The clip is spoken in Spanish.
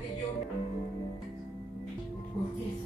que yo. Porque